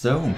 So,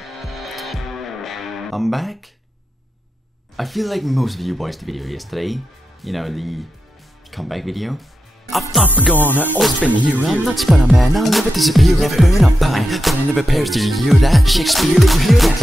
I'm back. I feel like most of you watched the video yesterday, you know, the comeback video. I thought we're gonna always been here. I'm not Spider-Man, I'll never disappear. I'll burn up pine, but I never perish. Did you hear that? Shakespeare, did you hear that?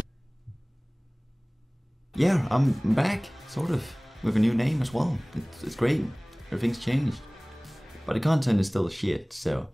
Yeah, I'm back, sort of, with a new name as well. It's, it's great. Everything's changed. But the content is still shit, so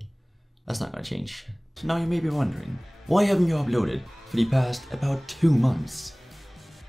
that's not gonna change. So now you may be wondering, why haven't you uploaded for the past about two months?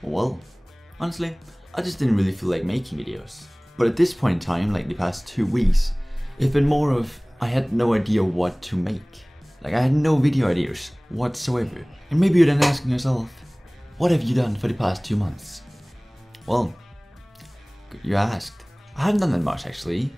Well, honestly, I just didn't really feel like making videos. But at this point in time, like the past two weeks, it's been more of I had no idea what to make. Like I had no video ideas whatsoever. And maybe you're then asking yourself, what have you done for the past two months? Well, you asked. I haven't done that much actually.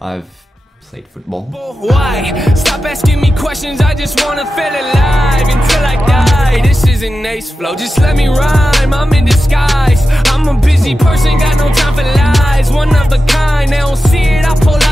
I've played football. Why? Stop asking just wanna feel alive until I die. This is an ace flow, just let me rhyme. I'm in disguise. I'm a busy person, got no time for lies. One of a kind, they don't see it, I pull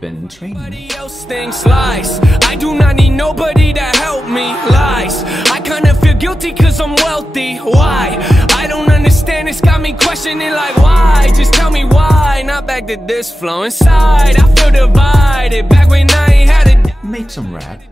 been training. Nobody else thinks lies. I do not need nobody to help me. Lies. I kinda feel guilty cause I'm wealthy. Why? I don't understand. It's got me questioning like why? Just tell me why. Not back to this flow inside. I feel divided. Back when I ain't had it. Make some rap.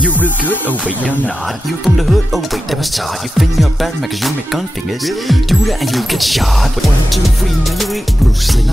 You're real good, oh wait, you're not. You're from the hood, oh wait, that was taught. You think you're bad man cause you make gun fingers. Do that and you'll get shot. One, two, three, now you ain't Bruce Lee.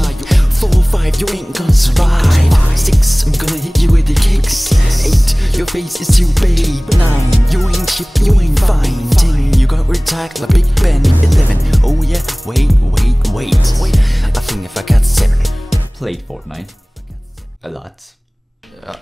Four, five, you ain't gonna survive. Your face is too big. Nine, you ain't cheap, you ain't fine. Ten, you got retired like Big Ben. Eleven, oh yeah, wait, wait, wait. I think if I got seven. Played Fortnite. A lot. Yeah.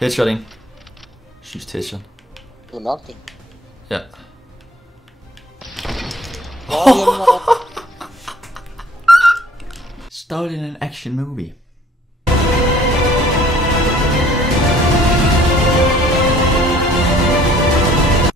Headshotting. Shoots headshot. Oh, du knocked him. Yeah. Starred in an action movie.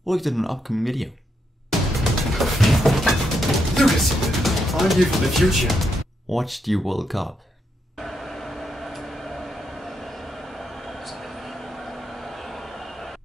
Worked on an upcoming video. Lukas, I'm here for the future. Watched the World Cup.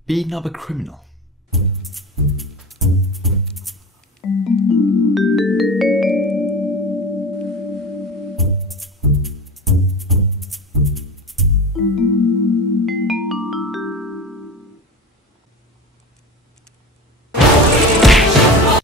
Beating up a criminal.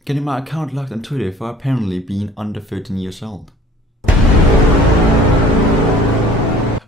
Getting my account locked on Twitter for apparently being under 13 years old.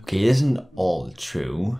Okay, it isn't all true.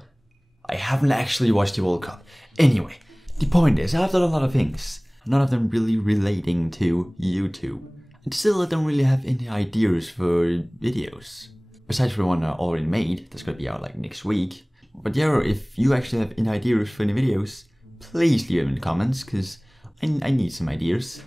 I haven't actually watched the World Cup. Anyway, the point is, I've done a lot of things, none of them really relating to YouTube. And still, I don't really have any ideas for videos. Besides for the one I already made, that's gonna be out like next week. But yeah, if you actually have any ideas for any videos, please leave them in the comments, because I, I need some ideas.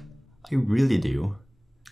I really do.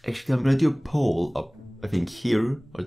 Actually, I'm gonna do a poll up, I think here, or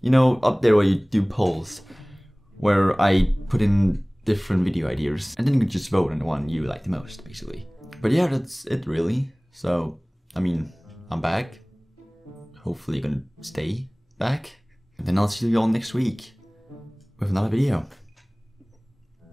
you know, up there where you do polls, where I put in different video ideas, and then you just vote on the one you like the most, basically. But yeah, that's it really. So, I mean, I'm back. Hopefully gonna stay back. And then I'll see you all next week with another video.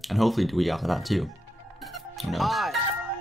And hopefully the week after that too. Who knows?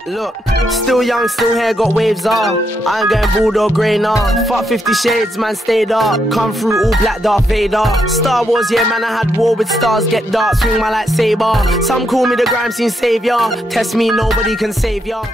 Look, still young, still hair, got waves on. I ain't getting bald or grey now. Fuck 50 shades, man, stay dark. Come through all black Darth Vader. Star Wars, yeah, man, I had war with stars, get dark, swing my lightsaber. Some call me the grime scene savior. Test me, nobody can save ya.